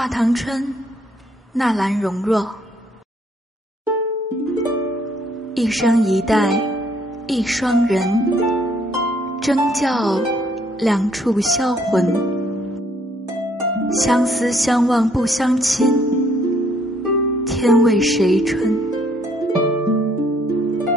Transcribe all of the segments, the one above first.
画堂春，纳兰容若。一生一代，一双人，争教两处销魂。相思相望不相亲，天为谁春？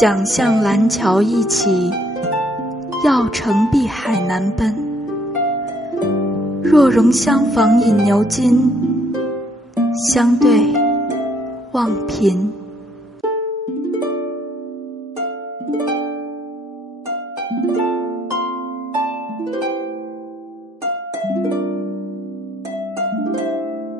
桨向蓝桥一起，要乘碧海难奔。若容相逢饮牛津相对望贫。